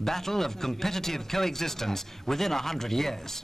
battle of competitive coexistence within a hundred years.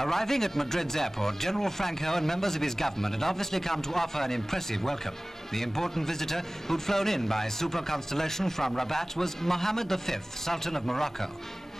Arriving at Madrid's airport, General Franco and members of his government had obviously come to offer an impressive welcome. The important visitor who'd flown in by Super Constellation from Rabat was Mohammed V, Sultan of Morocco.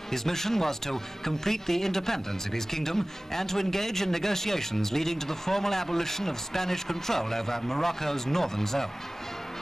His mission was to complete the independence of his kingdom and to engage in negotiations leading to the formal abolition of Spanish control over Morocco's northern zone.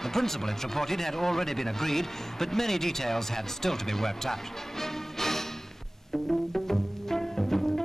The principle, it's reported, had already been agreed, but many details had still to be worked out.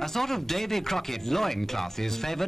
A sort of Davy Crockett loincloth is favoured